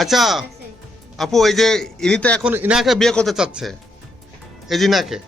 আচ্ছা আপু এই যে ইনি তো এখন ইনাকে বিয়ে করতে চাচ্ছে। এই জিনাকে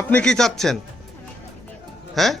আপনি কি চাচ্ছেন? হ্যাঁ।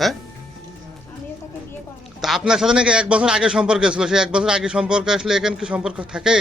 হ্যাঁ? আমিও তাকে বিয়ে করব তা আপনার সাথে নাকি এক বছর আগে সম্পর্ক ছিল সেই এক বছর আগে সম্পর্ক আসলে এখানে কি সম্পর্ক থাকে?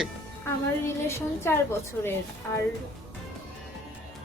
আমার রিলেশন চার বছরের আর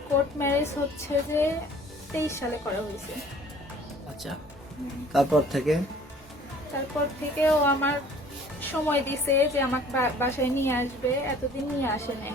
কোর্ট ম্যারেজ হচ্ছে যে তেইশ সালে করা হয়েছে। আচ্ছা তারপর থেকে? তারপর থেকে ও আমার সময় দিছে যে আমাকে বাসায় নিয়ে আসবে, এতদিন নিয়ে আসে নাই।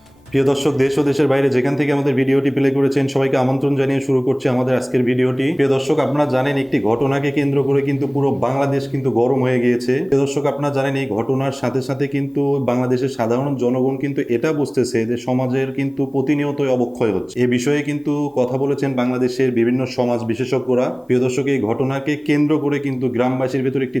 প্রিয় দর্শক, দেশ ও দেশের বাইরে যেখান থেকে আমাদের ভিডিওটি প্লে করেছেন, সবাইকে আমন্ত্রণ জানিয়ে শুরু করছে আমাদের আজকের ভিডিওটি। প্রিয় দর্শক, আপনারা জানেন একটি ঘটনাকে কেন্দ্র করে কিন্তু পুরো বাংলাদেশ কিন্তু গরম হয়ে গিয়েছে। প্রিয় দর্শক, আপনারা জানেন এই ঘটনার সাথে সাথে কিন্তু বাংলাদেশের সাধারণ জনগণ কিন্তু এটা বুঝতেছে যে সমাজের কিন্তু প্রতিনিয়তই অবক্ষয় হচ্ছে। এ বিষয়ে কিন্তু কথা বলেছেন বাংলাদেশের বিভিন্ন সমাজ বিশেষজ্ঞরা। প্রিয় দর্শক, এই ঘটনাকে কেন্দ্র করে কিন্তু গ্রামবাসীর ভেতর একটি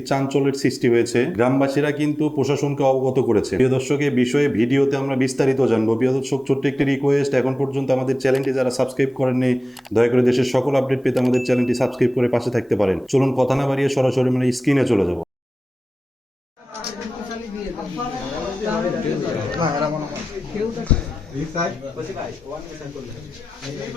চাঞ্চল্যের সৃষ্টি হয়েছে। গ্রামবাসীরা কিন্তু প্রশাসনকে অবগত করেছে। প্রিয় দর্শক এই বিষয়ে ভিডিওতে আমরা বিস্তারিত জানব। প্রিয় ছোট্ট একটি রিকোয়েস্ট এখন পর্যন্ত আমাদের চ্যানেলটি যারা সাবস্ক্রাইব করেননি দয়া করে দেশের সকল আপডেট পেতে আমাদের চ্যানেলটি সাবস্ক্রাইব করে পাশে থাকতে পারেন। চলুন কথা না বাড়িয়ে সরাসরি মানে স্ক্রিনে চলে যাব।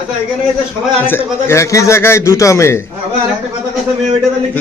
আচ্ছা একই জায়গায় দুটো মেয়ে।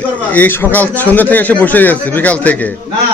করবা? এই সকাল সন্ধ্যা থেকে এসে বসে গেছে বিকাল থেকে। না।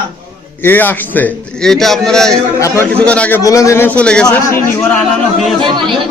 এ আসছে। এটা আপনারা আপনারা কিছুক্ষণ আগে বলেন যে ইনি চলে গেছে।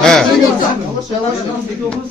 হ্যাঁ।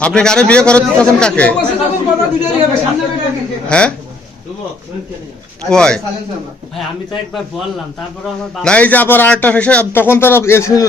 আপনি কারে বিয়ে করাতে চাচ্ছেন কাকে? হ্যাঁ? ওই ভাই আমি তো একবার বললাম তারপর আমার বাবা না এই যে আবার এসে তখন তারা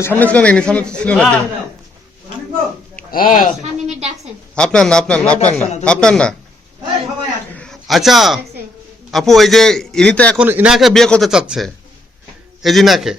সামনে ছিল না সামনে ছিল না স্বামীমের আপনার না আপনার না আপনার না আপনার না। আচ্ছা আপু এই যে ইনি তো এখন ইনাকে বিয়ে করতে চাচ্ছে। এই জিনাকে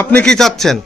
আপনি কি চাচ্ছেন?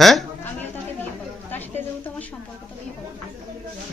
হ্যাঁ? আমিও তাকে বিয়ে করব। তার সাথে যদি তোমার সম্পর্ক তুমি বলো।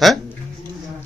হ্যাঁ?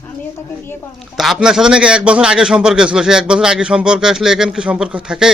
আমিও তাকে বিয়ে করব। তা আপনার সাথে নাকি এক বছর আগে সম্পর্ক ছিল? সে এক বছর আগে সম্পর্ক আসলে এখানে কি সম্পর্ক থাকে?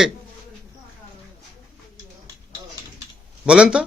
বলেন তো।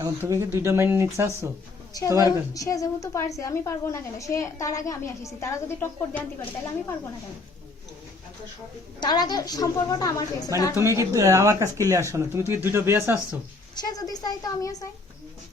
এখন তুমি কি দুইটা মাইনে নিতে আসছো তোমার কাছে? সে যেহেতু পারছে আমি পারব না কেন? সে তার আগে আমি আসিছি। তারা যদি টক্কর দিয়ে আনতে পারে তাহলে আমি পারব না কেন? তার আগে সম্পর্কটা আমার হয়েছে মানে তুমি কি আমার কাছে ক্লিয়ার শোনো তুমি কি দুটো বিয়ে আসছো সে যদি চাই তো আমিও চাই।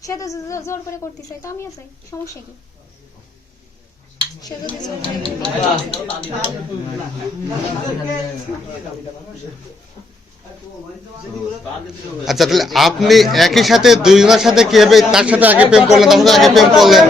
সে তো জোর করে করতে চাই তো আমিও চাই। সমস্যা কি? সে যদি জোর করে আচ্ছা তাহলে আপনি একই সাথে দুইজনের সাথে কীভাবে তার সাথে আগে প্রেম করলেন তার সাথে আগে প্রেম করলেন?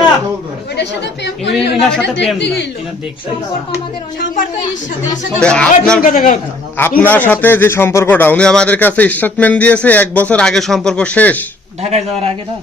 আপনার সাথে যে সম্পর্কটা উনি আমাদের কাছে স্টেটমেন্ট দিয়েছে এক বছর আগে সম্পর্ক শেষ। ঢাকায় যাওয়ার আগে না?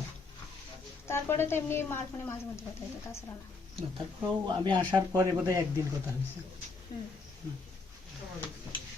তারপরে তো এমনি মার ফোনে মাঝে মধ্যে কথা হতো তাছাড়া না। না, তারপরেও আমি আসার পরে বোধহয় একদিন কথা হয়েছে।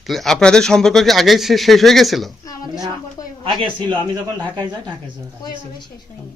তাহলে আপনাদের সম্পর্ক কি আগেই শেষ হয়ে গেছিল? আমাদের সম্পর্ক আগে ছিল আমি যখন ঢাকায় যাই ঢাকায় ছিল। ওইভাবে শেষ হয়নি।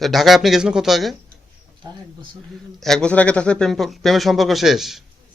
তো ঢাকায় আপনি গেছিলেন কত আগে? এক বছর গেল। এক বছর আগে তার সাথে প্রেমের সম্পর্ক শেষ?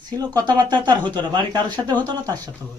ছিল কথাবার্তা তার হতো না বাড়ি কারোর সাথে হতো না তার সাথে হতো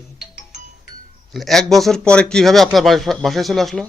এক বছর পরে কীভাবে আপনার বাসায় চলে আসলো?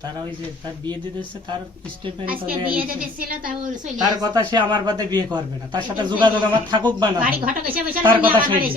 তারা ওই যে তার বিয়ে দিয়ে দিচ্ছে তার স্টেটমেন্ট আজকে বিয়ে দিতে ছিল তা ও চলে তার কথা সে আমার বাদে বিয়ে করবে না। তার সাথে যোগাযোগ আমার থাকুক বা না বাড়ি ঘটক এসে বসে তার কথা শুনি।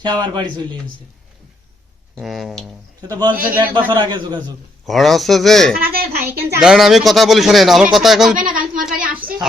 সে আমার বাড়ি চলে গেছে সে তো বলছে যে এক বছর আগে যোগাযোগ। ঘটনা হচ্ছে যে? দাঁড়ান, আমি কথা বলি শোনেন, আমার কথা এখন-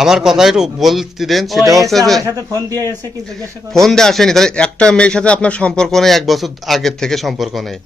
আমার কথা একটু বলতে দেন সেটা হচ্ছে যে ফোন দিয়ে এসে কি জিজ্ঞাসা করে ফোন দিয়ে আসেনি। তাহলে একটা মেয়ের সাথে আপনার সম্পর্ক নেই এক বছর আগের থেকে সম্পর্ক নেই।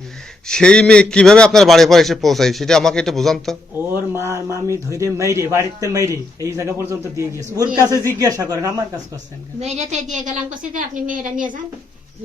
সেই মেয়ে কীভাবে আপনার বাড়ি পর এসে পৌঁছায় সেটা আমাকে একটু বুঝান তো। ওর মা মামি ধরে মেরে বাড়িতে মেরে এই জায়গা পর্যন্ত দিয়ে গেছে ওর কাছে জিজ্ঞাসা করেন আমার কাছে করছেন? মেয়েরাতে দিয়ে গেলাম যে আপনি মেয়েরা নিয়ে যান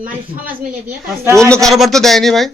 মানে সমাজ মিলে বিয়ে করেন। আচ্ছা, অন্য কারোবার তো দেয়নি ভাই?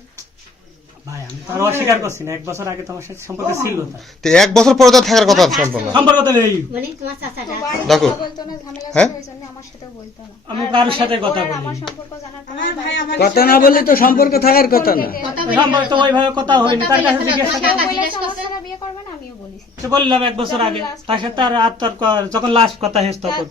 ভাই আমি তো অস্বীকার করছি না। এক বছর আগে তোমার সাথে সম্পর্ক ছিল তো এক বছর পরে তো থাকার কথা সম্পূর্ণ সম্পর্ক তো নেই। বলি তোমার চাচাটা দেখো। না ঝামেলা হ্যাঁ? ছিল, ওই জন্য আমার সাথে বলতো না। আমি কারোর সাথে কথা বলি আমার সম্পর্ক জানার পর আমার বাড়িতে কথা না বললে তো সম্পর্ক থাকার কথা না। কথা সম্পর্ক তো ওইভাবে কথা হয়নি তার কাছে জিজ্ঞাসা কেউ করে। বললে সমস্যা না, বিয়ে করবে না আমিও বলেছি। তো বললাম এক বছর আগে। তার সাথে আর ক- যখন লাস্ট কথা হয়েছে তখন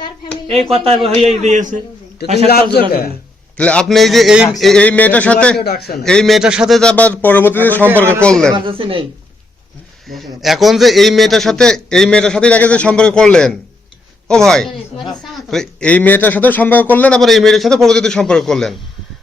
এই কথা হয়েই দিয়েছে। তাহলে আপনি এই যে এই এই মেয়েটার সাথে। এই মেয়েটার সাথে আবার পরবর্তীতে সম্পর্ক করলেন? এখন যে এই মেয়েটার সাথে এই মেয়েটার সাথে আগে যে সম্পর্ক করলেন? ও ভাই এই মেয়েটার সাথে সম্পর্ক করলেন আবার এই মেয়েটার সাথে পরবর্তীতে সম্পর্ক করলেন?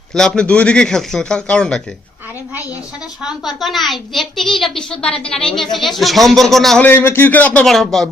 তাহলে আপনি দুই দিকেই খেলছেন কার- কারণটা কি? সম্পর্ক নাই। দেখতে গেলে বৃহস্পতিবারের দিন আর এই মেয়ে ছেলে সম্পর্ক না হলে এই মেয়ে কি করে আপনার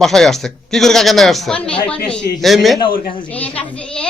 বাসায় আসছে? কি করে কাকে না আসছে? এই মেয়ে?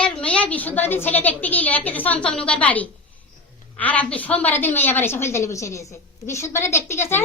এর মেয়ে ছেলে দেখতে গেল একটা যে নৌকার বাড়ি। আর আপনি সোমবারের দিন মেয়ে আবার এসে হলদানি বসে দিয়েছে বৃহস্পতিবারে দেখতে গেছে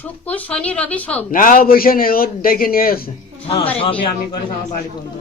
শুক্র শনি রবি সোম। না বসে নেই ও দেখে নিয়ে আসে। হ্যাঁ সোমবারের দিন। আমি করে আমার বাড়ি পর্যন্ত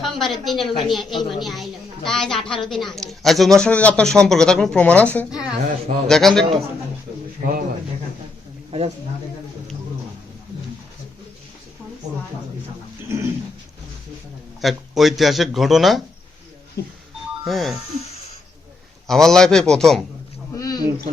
সোমবারের দিন এই মনি আইলো। তাই আঠারো দিন আগে। আচ্ছা ওনার সাথে আপনার সম্পর্ক তার কোনো প্রমাণ আছে? দেখান তো একটু এক ঐতিহাসিক ঘটনা। হ্যাঁ। আমার লাইফে প্রথম।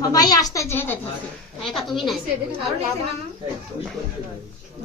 সবাই আসতে যে যেতেছে তুমি নাই।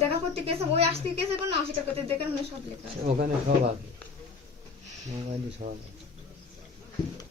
দেখা করতে গেছে ওই আসতে গেছে কোনো অস্বীকার করতে দেখেন সব লেখা। ওখানে সব আছে। মোবাইলে সব আছে।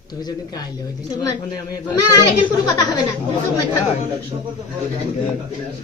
তুমি যেদিনকে আইলে ওই দিন। ফোনে আমি তুমি আর কোনো কথা হবে না চুপ করে থাকো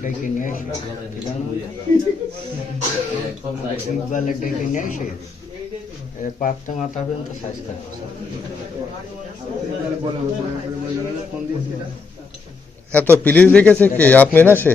ডেকে নিয়ে আসে ইকবালের ডেকে নিয়ে আসে পাততে মাথা পর্যন্ত স্বাস্থ্য এত প্লিজ লিখেছে কি আপনি না সে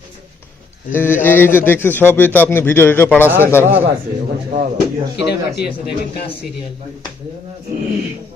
এই- যে দেখছি সবই তো আপনি ভিডিও ভিডিও পাঠাচ্ছেন তার।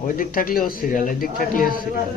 ওই দিক থাকলে ও সিরিয়াল এই দিক থাকলে ও সিরিয়াল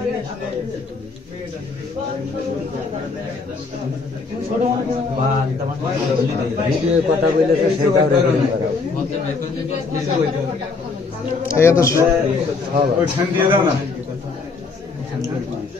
কথা বলেছে সেটাও রেকর্ডিং করা। এই তো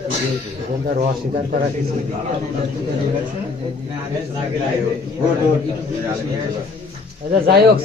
স- ওখানকার অস্বীকার করা কিছু আচ্ছা যাই হোক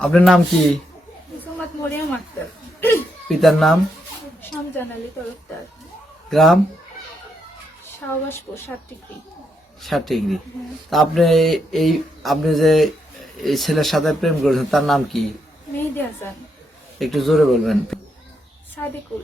আপনার নাম? কি পিতার নাম গ্রাম? সাত ডিগ্রি। ষাট ডিগ্রি। তা আপনি এই আপনি যে এই ছেলের সাথে প্রেম করেছেন তার নাম কি? মেহেদি হাসান। একটু জোরে বলবেন। সাদিকুল।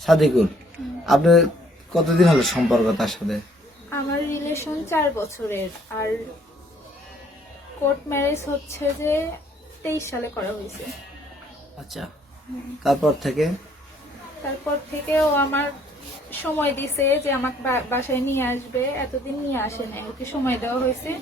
সাদিকুল আপনি কতদিন হলো সম্পর্ক তার সাথে? আমার রিলেশন চার বছরের আর কোর্ট ম্যারেজ হচ্ছে যে তেইশ সালে করা হয়েছে। আচ্ছা তারপর থেকে? তারপর থেকে ও আমার সময় দিছে যে আমাকে বাসায় নিয়ে আসবে এতদিন নিয়ে আসে নাই ওকে সময় দেওয়া হয়েছে।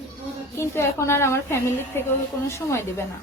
কিন্তু এখন আর আমার ফ্যামিলির থেকে ওকে কোনো সময় দিবে না।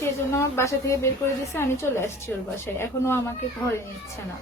সেই জন্য আমার বাসা থেকে বের করে দিছে আমি চলে আসছি ওর বাসায়। এখনও আমাকে ঘরে নিচ্ছে না।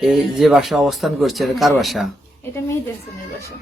এই যে বাসা অবস্থান করছে এটা কার বাসা? এটা মেহেদি হাসানের বাসা।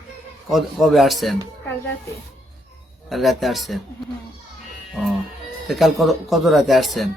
কদ- কবে আসছেন? কাল রাতে। কাল রাতে আসছেন? ও তো কাল কত কত রাতে আসছেন?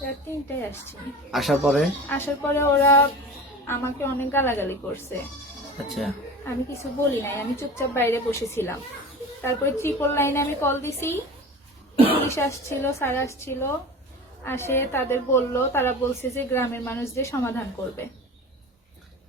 রাত তিনটায় আসছি। আসার পরে? আসার পরে ওরা আমাকে অনেক গালাগালি করছে। আচ্ছা। আমি কিছু বলি নাই আমি চুপচাপ বাইরে বসেছিলাম। তারপরে ত্রিপল লাইনে আমি কল দিছি। পুলিশ আসছিল স্যার আসছিল আসে তাদের বলল তারা বলছে যে গ্রামের মানুষদের সমাধান করবে।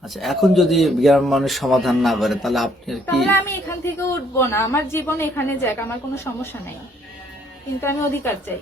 আচ্ছা এখন যদি গ্রামের মানুষ সমাধান না করে তাহলে আপনি কি তাহলে আমি এখান থেকে উঠবো না। আমার জীবন এখানে যাক আমার কোনো সমস্যা নাই। কিন্তু আমি অধিকার চাই।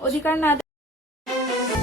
অধিকার না